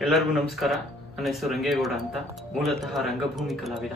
ಎಲ್ಲರಿಗೂ ನಮಸ್ಕಾರ. ನನ್ನ ಹೆಸರು ರಂಗೇಗೌಡ ಅಂತ. ಮೂಲತಃ ರಂಗಭೂಮಿ ಕಲಾವಿದ.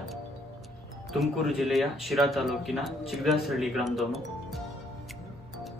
ತುಮಕೂರು ಜಿಲ್ಲೆಯ ಶಿರಾ ತಾಲೂಕಿನ ಚಿಗ್ದಾಸಹಳ್ಳಿ ಗ್ರಾಮದವನು.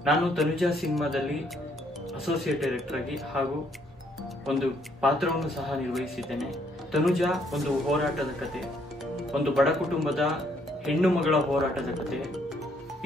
ನಾನು ತನುಜಾ ಸಿನಿಮಾದಲ್ಲಿ ಅಸೋಸಿಯೇಟ್ ಡೈರೆಕ್ಟರ್ ಆಗಿ ಹಾಗೂ ಒಂದು ಪಾತ್ರವನ್ನು ಸಹ ನಿರ್ವಹಿಸಿದ್ದೇನೆ. ತನುಜಾ ಒಂದು ಹೋರಾಟದ ಕತೆ. ಒಂದು ಬಡ ಕುಟುಂಬದ ಹೆಣ್ಣು ಮಗಳ ಹೋರಾಟದ ಕತೆ.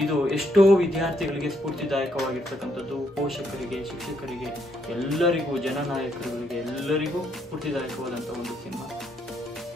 ಇದು ಎಷ್ಟೋ ವಿದ್ಯಾರ್ಥಿಗಳಿಗೆ ಸ್ಫೂರ್ತಿದಾಯಕವಾಗಿರ್ತಕ್ಕಂಥದ್ದು, ಪೋಷಕರಿಗೆ, ಶಿಕ್ಷಕರಿಗೆ, ಎಲ್ಲರಿಗೂ, ಜನನಾಯಕರುಗಳಿಗೆ ಎಲ್ಲರಿಗೂ ಸ್ಫೂರ್ತಿದಾಯಕವಾದಂಥ ಒಂದು ಸಿನಿಮಾ.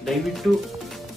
ದಯವಿಟ್ಟು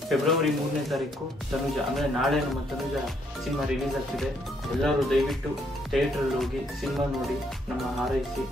ಫೆಬ್ರವರಿ ಮೂರನೇ ತಾರೀಕು ತನುಜ, ಅಂದರೆ ನಾಳೆ ನಮ್ಮ ತನುಜ ಸಿನಿಮಾ ರಿಲೀಸ್ ಆಗ್ತಿದೆ. ಎಲ್ಲರೂ ದಯವಿಟ್ಟು ಥಿಯೇಟ್ರಲ್ಲಿ ಹೋಗಿ ಸಿನಿಮಾ ನೋಡಿ, ನಮ್ಮ ಹಾರೈಸಿ.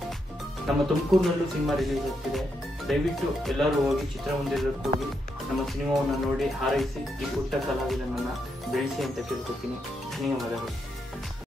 ನಮ್ಮ ತುಮಕೂರಿನಲ್ಲೂ ಸಿನಿಮಾ ರಿಲೀಸ್ ಆಗ್ತಿದೆ. ದಯವಿಟ್ಟು ಎಲ್ಲರೂ ಹೋಗಿ ಚಿತ್ರಮಂದಿರಕ್ಕೆ ಹೋಗಿ ನಮ್ಮ ಸಿನಿಮಾವನ್ನು ನೋಡಿ ಹಾರೈಸಿ ಈ ಪುಟ್ಟ ಕಲಾವಿದನನ್ನು ಬೆಳೆಸಿ ಅಂತ ಕೇಳ್ಕೊತೀನಿ. ಧನ್ಯವಾದಗಳು.